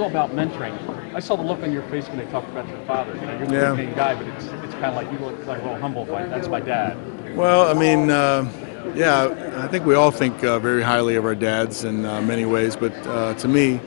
all about mentoring. I saw the look on your face when they talked about your father. You know, you're the Yeah. main guy, but it's it's kind of like you look like a little humble. Like that's my dad. Well, I mean, uh, yeah, I think we all think uh, very highly of our dads in uh, many ways, but uh, to me,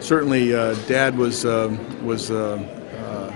certainly, uh, Dad was uh, was uh, uh,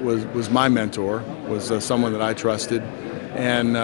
was was my mentor, was uh, someone that I trusted, and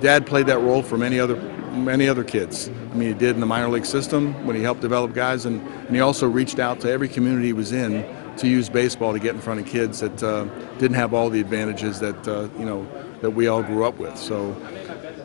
Dad played that role for many other many other kids. I mean, he did in the minor league system when he helped develop guys, and, and he also reached out to every community he was in to use baseball to get in front of kids that uh, didn't have all the advantages that uh, you know that we all grew up with. So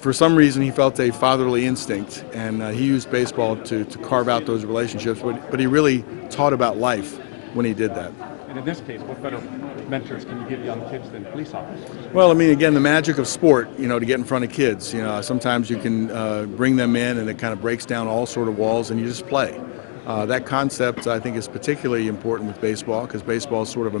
for some reason he felt a fatherly instinct and uh, he used baseball to, to carve out those relationships but, but he really taught about life when he did that. And in this case, what better mentors can you give young kids than police officers? well i mean again the magic of sport you know to get in front of kids. You know sometimes you can uh, bring them in and it kind of breaks down all sort of walls and you just play uh, that concept i think is particularly important with baseball because baseball is sort of a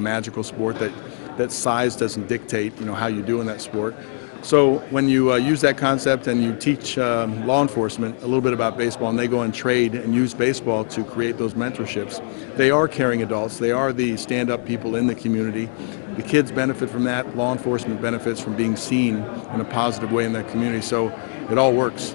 magical sport that, that size doesn't dictate you know how you do in that sport so when you uh, use that concept and you teach um, law enforcement a little bit about baseball and they go and trade and use baseball to create those mentorships, they are caring adults. They are the stand-up people in the community. The kids benefit from that. Law enforcement benefits from being seen in a positive way in that community. So it all works.